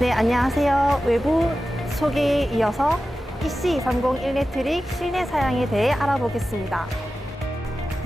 네, 안녕하세요. 외부 소개에 이어서 EC230 일렉트릭 실내 사양에 대해 알아보겠습니다.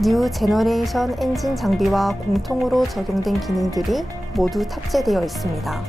뉴 제너레이션 엔진 장비와 공통으로 적용된 기능들이 모두 탑재되어 있습니다.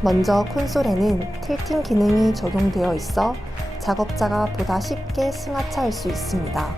먼저 콘솔에는 틸팅 기능이 적용되어 있어 작업자가 보다 쉽게 승하차할 수 있습니다.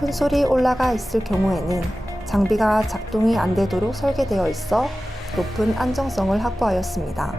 콘솔이 올라가 있을 경우에는 장비가 작동이 안 되도록 설계되어 있어 높은 안정성을 확보하였습니다.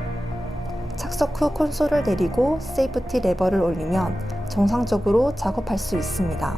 착석 후 콘솔을 내리고 세이프티 레버를 올리면 정상적으로 작업할 수 있습니다.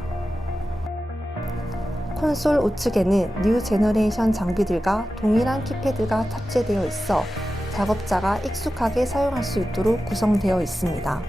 콘솔 우측에는 뉴 제너레이션 장비들과 동일한 키패드가 탑재되어 있어 작업자가 익숙하게 사용할 수 있도록 구성되어 있습니다.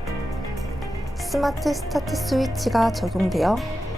스마트 스타트 스위치가 적용되어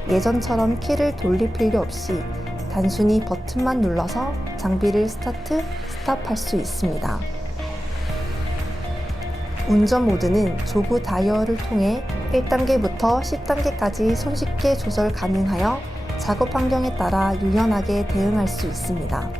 예전처럼 키를 돌릴 필요 없이 단순히 버튼만 눌러서 장비를 스타트, 스탑할 수 있습니다. 운전 모드는 조구 다이얼을 통해 1단계부터 10단계까지 손쉽게 조절 가능하여 작업 환경에 따라 유연하게 대응할 수 있습니다.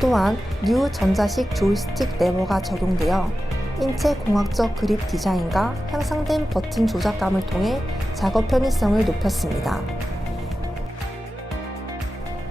또한 뉴 전자식 조이스틱 레버가 적용되어 인체 공학적 그립 디자인과 향상된 버튼 조작감을 통해 작업 편의성을 높였습니다.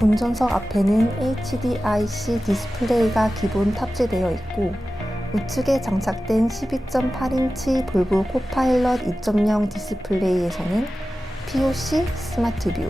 운전석 앞에는 HDIC 디스플레이가 기본 탑재되어 있고 우측에 장착된 12.8인치 볼보 코파일럿 2.0 디스플레이에서는 POC, 스마트 뷰,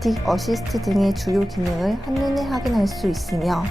딕 어시스트 등의 주요 기능을 한눈에 확인할 수 있으며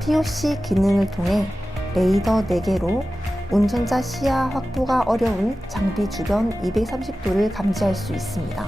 POC 기능을 통해 레이더 4개로 운전자 시야 확보가 어려운 장비 주변 230도를 감지할 수 있습니다.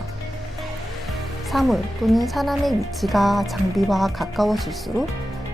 사물 또는 사람의 위치가 장비와 가까워질수록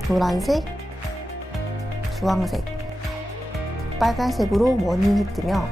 노란색, 주황색, 빨간색으로 워닝이 뜨며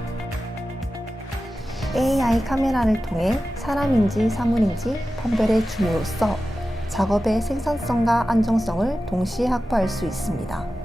AI 카메라를 통해 사람인지 사물인지 판별해 줌으로써 작업의 생산성과 안정성을 동시에 확보할 수 있습니다.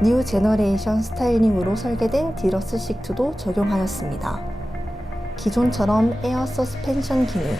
뉴 제너레이션 스타일링으로 설계된 디러스 시트도 적용하였습니다. 기존처럼 에어 서스펜션 기능,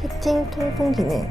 히팅 통풍 기능,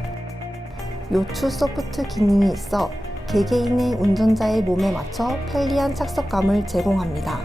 요추 소프트 기능이 있어 개개인의 운전자의 몸에 맞춰 편리한 착석감을 제공합니다.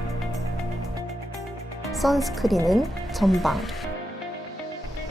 선스크린은 전방,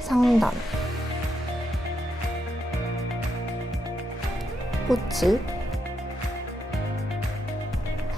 상단, 우측,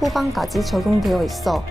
후방까지 적용되어 있어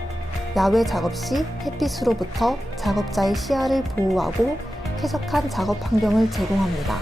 야외 작업 시 햇빛으로부터 작업자의 시야를 보호하고 쾌적한 작업 환경을 제공합니다.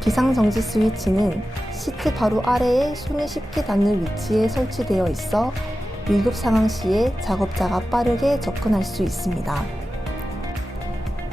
비상정지 스위치는 시트 바로 아래에 손이 쉽게 닿는 위치에 설치되어 있어 위급 상황 시에 작업자가 빠르게 접근할 수 있습니다.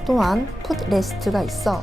또한 풋 레스트가 있어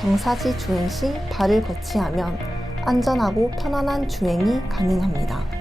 경사지 주행 시 발을 거치하면 안전하고 편안한 주행이 가능합니다.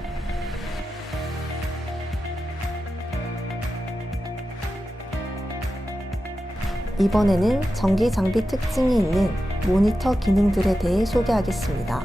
이번에는 전기 장비 특징이 있는 모니터 기능들에 대해 소개하겠습니다.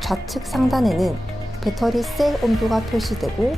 좌측 상단에는 배터리 셀 온도가 표시되고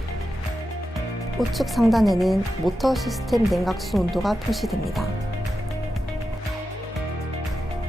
우측 상단에는 모터 시스템 냉각수 온도가 표시됩니다.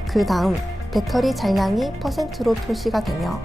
그 다음 배터리 잔량이 퍼센트로 표시가 되며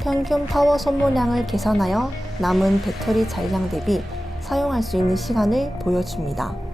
평균 파워 소모량을 계산하여 남은 배터리 잔량 대비 사용할 수 있는 시간을 보여줍니다.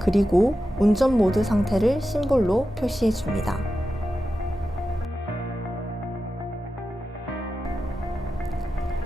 그리고 운전 모드 상태를 심볼로 표시해 줍니다.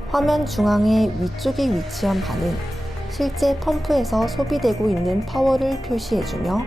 화면 중앙의 위쪽에 위치한 바는 실제 펌프에서 소비되고 있는 파워를 표시해 주며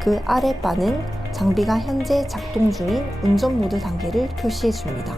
그 아랫바는 장비가 현재 작동 중인 운전 모드 단계를 표시해 줍니다.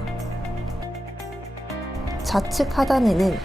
좌측 하단에는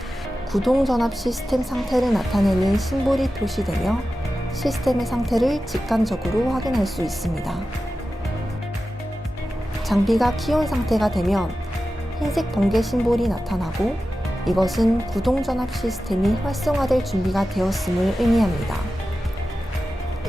구동 전압 시스템 상태를 나타내는 심볼이 표시되며 시스템의 상태를 직관적으로 확인할 수 있습니다. 장비가 키온 상태가 되면 흰색 번개 심볼이 나타나고 이것은 구동 전압 시스템이 활성화될 준비가 되었음을 의미합니다.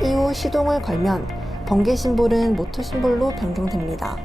이후 시동을 걸면 번개 심볼은 모터 심볼로 변경됩니다.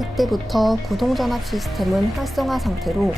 이때부터 구동 전압 시스템은 활성화 상태로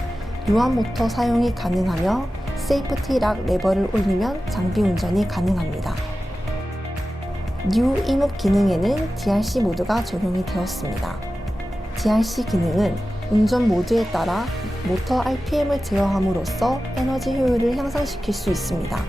유압 모터 사용이 가능하며 세이프티 락 레버를 올리면 장비 운전이 가능합니다. 뉴 이목 기능에는 DRC 모드가 적용이 되었습니다. DRC 기능은 운전 모드에 따라 모터 RPM을 제어함으로써 에너지 효율을 향상시킬 수 있습니다.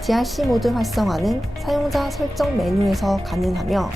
DRC 모드 활성화는 사용자 설정 메뉴에서 가능하며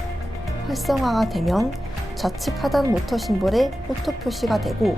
활성화가 되면 좌측 하단 모터 심볼에 오토 표시가 되고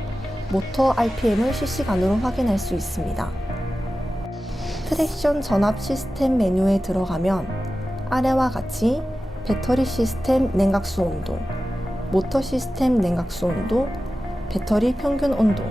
모터 RPM을 실시간으로 확인할 수 있습니다. 트랙션 전압 시스템 메뉴에 들어가면 아래와 같이 배터리 시스템 냉각수 온도, 모터 시스템 냉각수 온도, 배터리 평균 온도,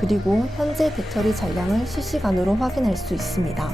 그리고 현재 배터리 잔량을 실시간으로 확인할 수 있습니다.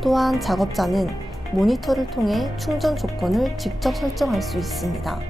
또한 작업자는 모니터를 통해 충전 조건을 직접 설정할 수 있습니다.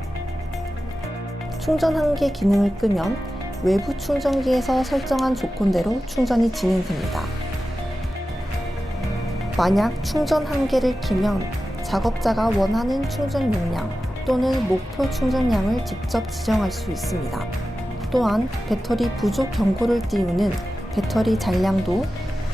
충전 한계 기능을 끄면 외부 충전기에서 설정한 조건대로 충전이 진행됩니다. 만약 충전 한계를 키면 작업자가 원하는 충전 용량 또는 목표 충전량을 직접 지정할 수 있습니다. 또한 배터리 부족 경고를 띄우는 배터리 잔량도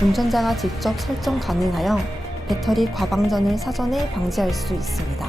운전자가 직접 설정 가능하여 배터리 과방전을 사전에 방지할 수 있습니다.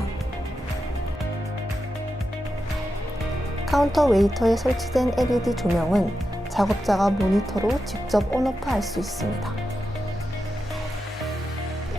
카운터 웨이터에 설치된 LED 조명은 작업자가 모니터로 직접 온오프 할 수 있습니다.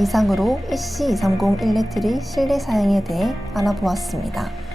이상으로 EC230 일렉트리 실내 사양에 대해 알아보았습니다.